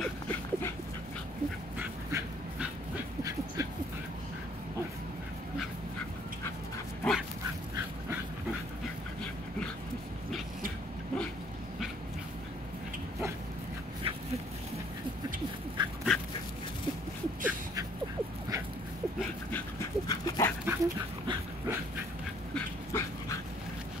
You're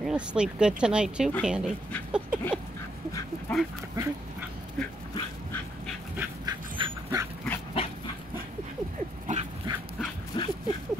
gonna sleep good tonight too, Candy.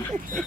Oh.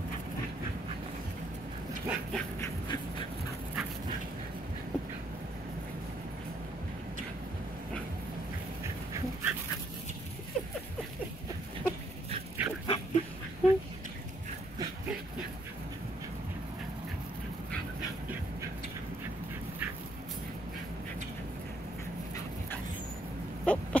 Oh.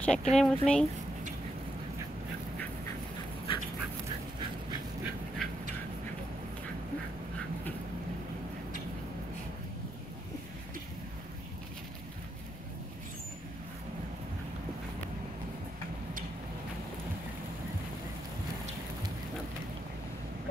Checking in with me.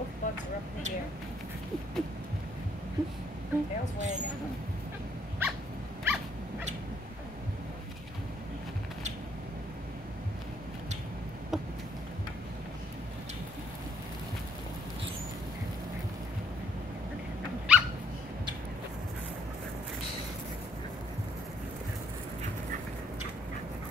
Both butts are up in the air. Tail's wagging.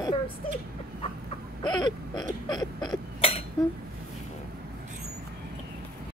thirsty.